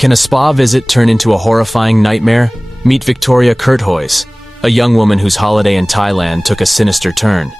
Can a spa visit turn into a horrifying nightmare? Meet Victoria Curthoys, a young woman whose holiday in Thailand took a sinister turn.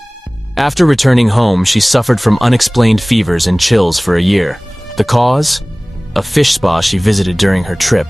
After returning home, she suffered from unexplained fevers and chills for a year. The cause? A fish spa she visited during her trip.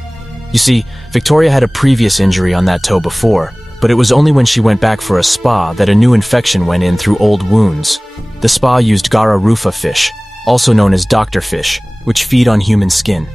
You see, Victoria had a previous injury on that toe before, but it was only when she went back for a spa that a new infection went in through old wounds. The spa used Garra rufa fish, also known as doctor fish, which feed on human skin.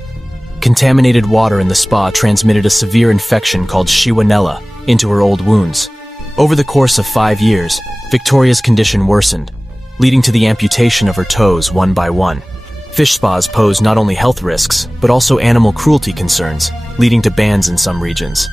Contaminated water in the spa transmitted a severe infection called Shewanella into her old wounds. Over the course of five years, Victoria's condition worsened, leading to the amputation of her toes one by one. Fish spas pose not only health risks, but also animal cruelty concerns, leading to bans in some regions.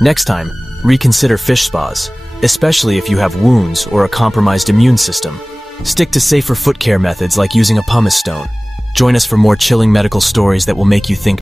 Next time, reconsider fish spas, especially if you have wounds or a compromised immune system. Stick to safer foot care methods like using a pumice stone. Join us for more chilling medical stories that will make you think